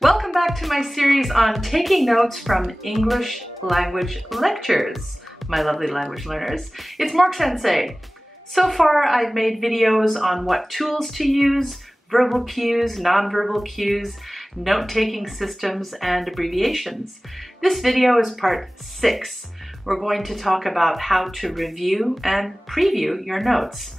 Welcome back to my series on taking notes from English language lectures, my lovely language learners. It's Mork Sensei. So far, I've made videos on what tools to use, verbal cues, nonverbal cues, note-taking systems, and abbreviations. This video is part six. We're going to talk about how to review and preview your notes.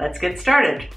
Let's get started.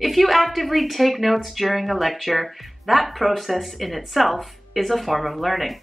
If you actively take notes during a lecture, that process in itself is a form of learning.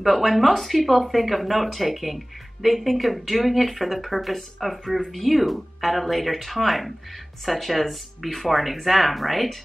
But when most people think of note taking, they think of doing it for the purpose of review at a later time, such as before an exam, right?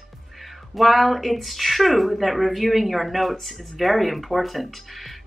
While it's true that reviewing your notes is very important,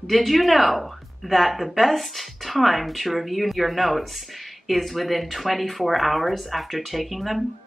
did you know that the best time to review your notes is within 24 hours after taking them?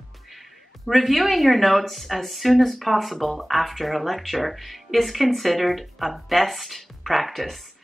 Reviewing your notes as soon as possible after a lecture is considered a best practice.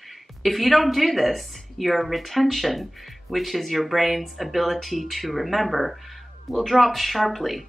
If you don't do this, your retention, which is your brain's ability to remember, will drop sharply.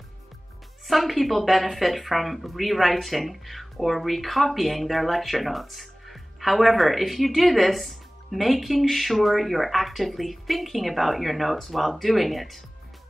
Some people benefit from rewriting or recopying their lecture notes. However, if you do this, making sure you're actively thinking about your notes while doing it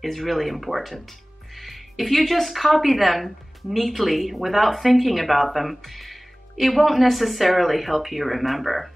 is really important. If you just copy them neatly without thinking about them, it won't necessarily help you remember.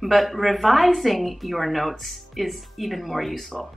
But revising your notes is even more useful.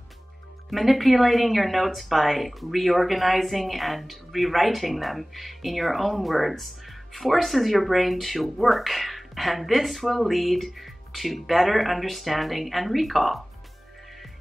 Manipulating your notes by reorganizing and rewriting them in your own words forces your brain to work, and this will lead to better understanding and recall.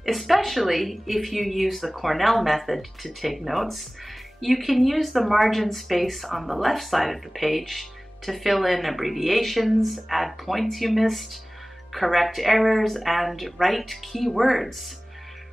Especially if you use the Cornell method to take notes, you can use the margin space on the left side of the page to fill in abbreviations, add points you missed, correct errors, and write keywords.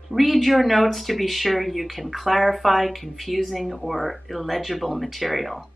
Read your notes to be sure you can clarify confusing or illegible material.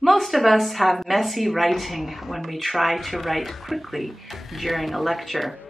Most of us have messy writing when we try to write quickly during a lecture.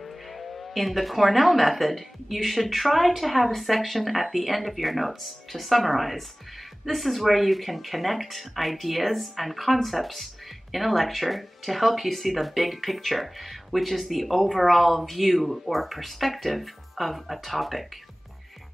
In the Cornell method, you should try to have a section at the end of your notes to summarize. This is where you can connect ideas and concepts in a lecture to help you see the big picture, which is the overall view or perspective of a topic.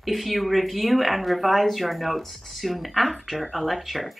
If you review and revise your notes soon after a lecture,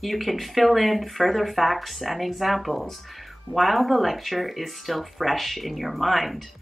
you can fill in further facts and examples while the lecture is still fresh in your mind.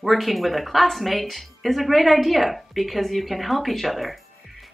Working with a classmate is a great idea because you can help each other.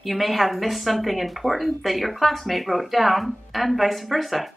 You may have missed something important that your classmate wrote down and vice versa.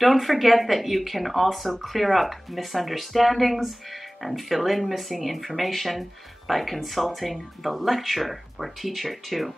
Don't forget that you can also clear up misunderstandings and fill in missing information by consulting the lecturer or teacher too.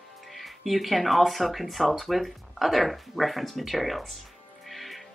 You can also consult with other reference materials.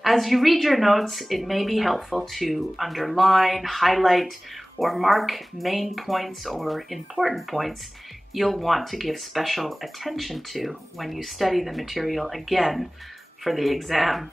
As you read your notes, it may be helpful to underline, highlight, or mark main points or important points you'll want to give special attention to when you study the material again for the exam.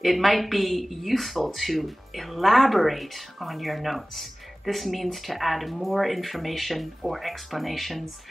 It might be useful to elaborate on your notes. This means to add more information or explanations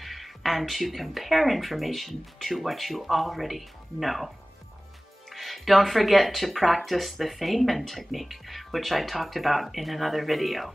and to compare information to what you already know. Don't forget to practice the Feynman technique, which I talked about in another video.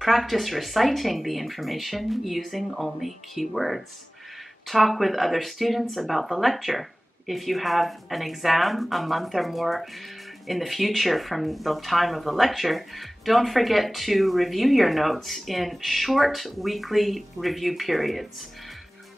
Practice reciting the information using only keywords. Talk with other students about the lecture. If you have an exam a month or more in the future from the time of the lecture, don't forget to review your notes in short weekly review periods.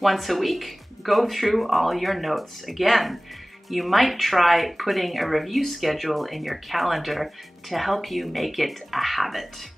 Once a week, go through all your notes again. You might try putting a review schedule in your calendar to help you make it a habit.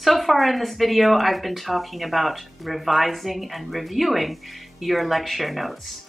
So far in this video, I've been talking about revising and reviewing your lecture notes.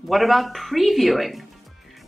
What about previewing?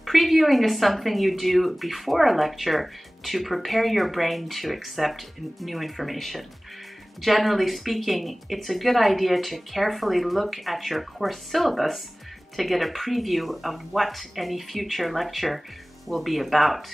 Previewing is something you do before a lecture to prepare your brain to accept new information. Generally speaking, it's a good idea to carefully look at your course syllabus to get a preview of what any future lecture will be about.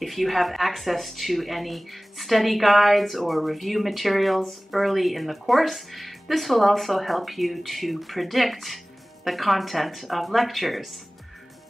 If you have access to any study guides or review materials early in the course, this will also help you to predict the content of lectures.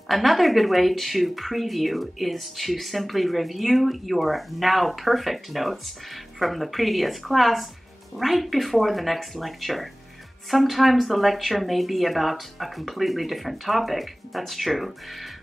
Another good way to preview is to simply review your now perfect notes from the previous class right before the next lecture. Sometimes the lecture may be about a completely different topic, that's true,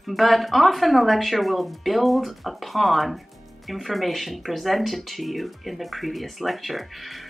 but often the lecture will build upon information presented to you in the previous lecture.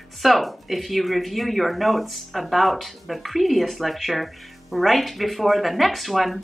So if you review your notes about the previous lecture right before the next one,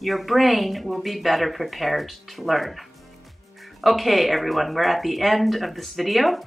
your brain will be better prepared to learn. Okay, everyone, we're at the end of this video.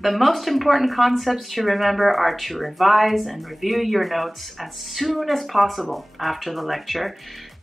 The most important concepts to remember are to revise and review your notes as soon as possible after the lecture,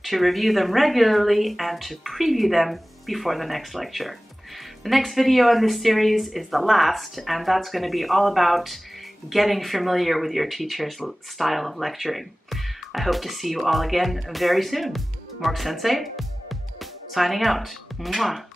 to review them regularly, and to preview them before the next lecture. The next video in this series is the last, and that's going to be all about getting familiar with your teacher's style of lecturing. I hope to see you all again very soon. Mork Sensei, signing out. Mwah.